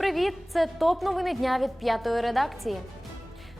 привіт! Це топ новини дня від п'ятої редакції.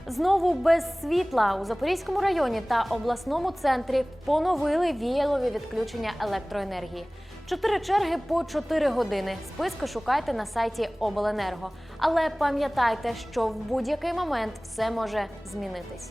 Знову без світла у Запорізькому районі та обласному центрі поновили віялові відключення електроенергії. Чотири черги по 4 години. Списки шукайте на сайті Обленерго. Але пам'ятайте, що в будь-який момент все може змінитись.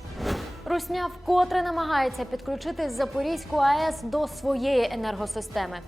Русня вкотре намагається підключити Запорізьку АЕС до своєї енергосистеми.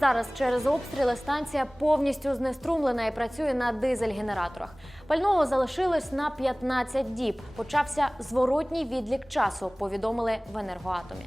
Зараз через обстріли станція повністю знеструмлена і працює на дизель-генераторах. Пального залишилось на 15 діб. Почався зворотній відлік часу. Повідомили в енергоатомі.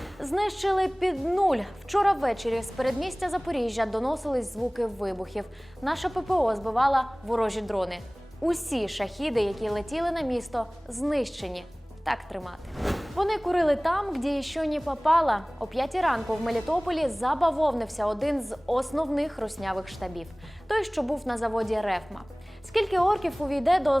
Знищили під нуль. Вчора ввечері з передмістя Запоріжжя доносились звуки вибухів. Наша ППО збивала ворожі дрони. Усі шахіди, які летіли на місто, знищені. Так тримати. Вони курили там, де ще не попала. О п'ятій ранку в Мелітополі забавовнився один з основних руснявих штабів той, що був на заводі Рефма. Скільки орків увійде до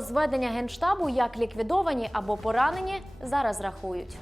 зведення генштабу, як ліквідовані або поранені, зараз рахують.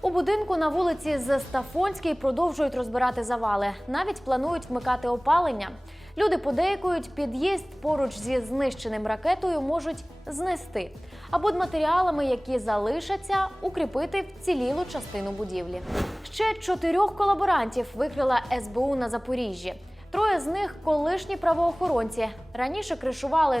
У будинку на вулиці Зестафонській продовжують розбирати завали. Навіть планують вмикати опалення. Люди подейкують, під'їзд поруч зі знищеним ракетою можуть знести або матеріалами, які залишаться, укріпити вцілілу частину будівлі. Ще чотирьох колаборантів викрила СБУ на Запоріжжі. Троє з них колишні правоохоронці. Раніше кришували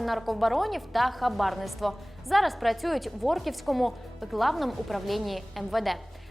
наркобаронів та хабарництво. Зараз працюють в Орківському главному управлінні МВД.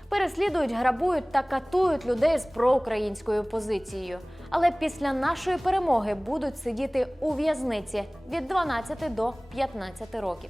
Переслідують, грабують та катують людей з проукраїнською позицією. Але після нашої перемоги будуть сидіти у в'язниці від 12 до 15 років.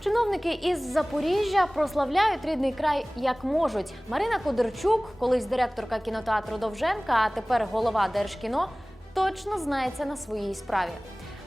Чиновники із Запоріжжя прославляють рідний край як можуть. Марина Кудерчук, колись директорка кінотеатру Довженка, а тепер голова Держкіно, точно знається на своїй справі.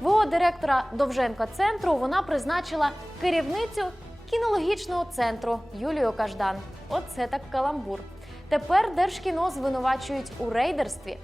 ВО директора Довженка центру вона призначила керівницю кінологічного центру Юлію Каждан. Оце так каламбур. Тепер Держкіно звинувачують у рейдерстві.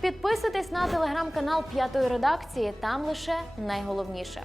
Підписуйтесь на телеграм-канал п'ятої редакції. Там лише найголовніше.